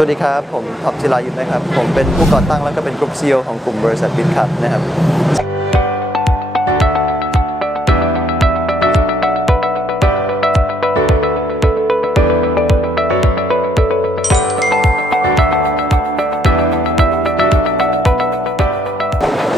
สวัสดีครับ ผมท็อปจิรายุทธนะครับ ผมเป็นผู้ก่อตั้งแล้วก็เป็นกรุ๊ปซีอของกลุ่มบริษัทบิทคับนะครับ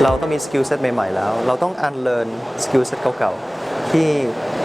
เราต้องมีสกิลเซ็ตใหม่ๆแล้ว เราต้องอันเลิร์นสกิลเซ็ตเก่าๆ ที่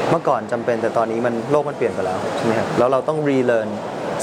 เมื่อก่อนจำเป็นแต่ตอนนี้มันโลกมันเปลี่ยนไปแล้วใช่ไหมครับแล้วเราต้องรีเลิร์น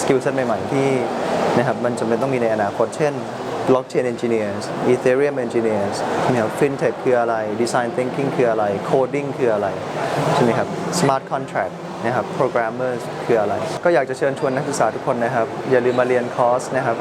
สกิลเซ็ตใหม่ๆ ที่ นะครับมันจำเป็นต้องมีในอนาคต เช่น blockchain engineers ethereum engineers นะครับ fintech คืออะไร design thinking คืออะไร coding คืออะไร ใช่ไหมครับ smart contract นะครับ programmers คืออะไร ก็อยากจะเชิญชวนนักศึกษาทุกคนนะครับ อย่าลืมมาเรียนคอร์สนะครับ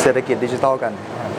เศรษฐกิจดิจิทัลกัน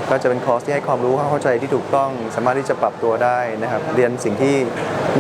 ก็จะเป็นคอร์สที่ให้ความรู้ความเข้าใจที่ถูกต้อง สามารถที่จะปรับตัวได้นะครับ เรียนสิ่งที่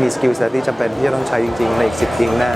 มีสกิลเซตที่จำเป็นที่จะต้องใช้จริง ๆ ในอีก 10 ปีข้างหน้า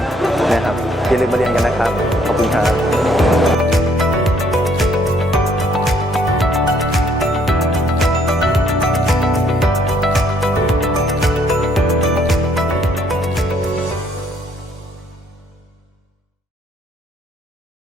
นะครับ อย่าลืมมาเรียนกันนะครับ ขอบคุณครับ